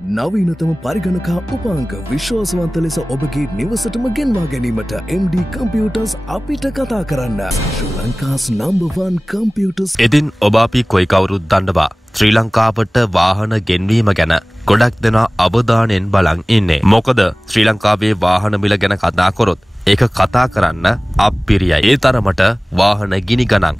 නවීනතම පරිගණකා උපාංක විශ්වාසවන්ත ලෙස ඔබගේ නිවසටම ගෙන්වා ගැනීමට MD කම්පියුටර්ස් අපිට කතා කරන්න ශ්‍රී ලංකාස් නම්බවන් කම්පියුටර්ස් ඉතින් ඔබ අපි කොයි කවුරුත් දන්නවා ශ්‍රී ලංකාවට වාහන ගෙන්වීම ගැන ගොඩක් දෙනා අවධානයෙන් බලන් ඉන්නේ. මොකද ශ්‍රී ලංකාවේ වාහන මිල ගැන කතා කරොත් ඒක කතා කරන්න අප්පිරියයි. ඒ තරමට වාහන ගිනි ගණන්.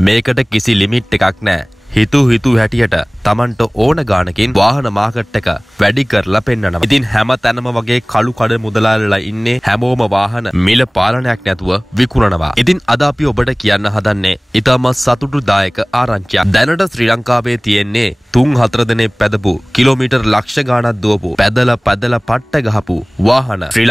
මේකට කිසි ලිමිට් එකක් නෑ. හිතු හිතු හැටියට තමන්ට ඕන ගානකින් වාහන මාකට් එක වැඩි කරලා පෙන්වනවා. ඉතින් හැම තැනම වගේ කළු කඩ මුදලාලලා ඉන්නේ හැමෝම වාහන මිල පාලනයක් නැතුව විකුණනවා. ඉතින් අද අපි ඔබට කියන්න හදන්නේ ඊටමත් සතුටුදායක ආරංචියක්. දැනට ශ්‍රී ලංකාවේ තියෙන්නේ තුන් හතර දෙනෙක් පැදපු කිලෝමීටර් ලක්ෂ ගාණක් දුවපු පැදලා පැදලා පට්ට ගහපු වාහන ශ්‍රී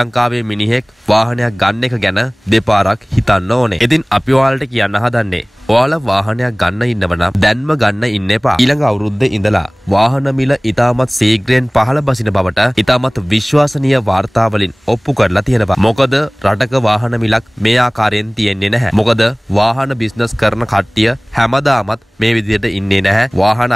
ලංකාවේ මිනිහෙක් වාහනයක් ගන්න එක ගැන දෙපාරක් හිතන්න ඕනේ. ඉතින් අපි ඔයාලට කියන්න හදන්නේ ඔයාලා වාහනයක් ගන්න ඉන්නවනම් දැන්ම ගන්න ඉන්න එපා. ඊළඟ අවුරුද්දේ ඉඳලා වාහන මිල ඉතාමත් සීග්‍රයෙන් පහළ බසින බවට ඉතාමත් විශ්වාසනීය වාර්තාවලින් ඔප්පු කරලා තියෙනවා. මොකද රටක වාහන මිලක් මේ ආකාරයෙන් තියෙන්නේ නැහැ. මොකද වාහන බිස්නස් කරන කට්ටිය හැමදාමත් මේ විදිහට ඉන්නේ නැහැ. වාහන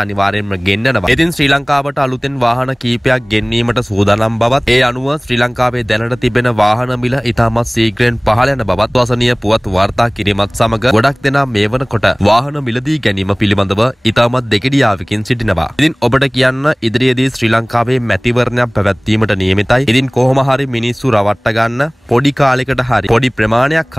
අනිවාර්යෙන්ම ගෙන්නනවා. ඉතින් ශ්‍රී ලංකාවට අලුතෙන් වාහන කීපයක් ගෙන්වීමට සූදානම් බවත් ඒ අනුව ශ්‍රී ලංකාවේ දැනට තිබෙන වාහන මිල ඉතාමත් සීග්‍රයෙන් පහළ යන බවත් වසනීය පුවත් වාර්තා කිරීමත් සමග ගොඩක් දෙනා මේ වන කොට වාහන මිලදී ගැනීම පිළිබඳව ඉතාමත් දෙකඩියාවකින් සිටිනවා. ඉතින් ඔබට කියන්න ඉදිරියේදී ශ්‍රී ලංකාවේ මැතිවරණයක් පැවැත්වීමට නියමිතයි. ඉතින් කොහොම හරි මිනිස්සු රවට්ට ගන්න පොඩි කාලෙකට හරි පොඩි ප්‍රමාණයක්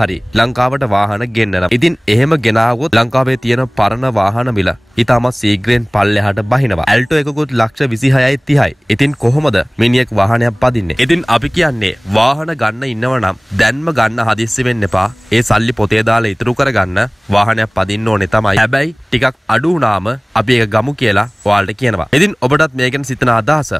හරි ලංකාවට වාහන ගෙන්නනවා. ඉතින් එහෙම ගෙනාවොත් ලංකාවේ තියෙන පරණ වාහන මිල ඉතාමත් සීග්‍රයෙන් පල්ලෙහාට බහිනවා. ඇල්ටෝ එකකුත් ලක්ෂ 26යි 30යි. ඉතින් කොහොමද මිනිහෙක් වාහනයක් පදින්නේ? ඉතින් අපි කියන්නේ වාහන ගන්න ඉන්නව නම් දැන්ම ගන්න හදිස්සි වෙන්න එපා. ඒ සල්ලි පොතේ දාලා ඉතුරු කරගන්න වාහනයක් පදින්න ඕනේ තමයි. හැබැයි ටිකක් අඩු වුණාම අපි ඒක ගමු කියලා ඔයාලට කියනවා. ඉතින් ඔබටත් මේ ගැන සිතන අදහස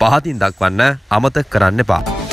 පහතින් දක්වන්න අමතක කරන්න එපා.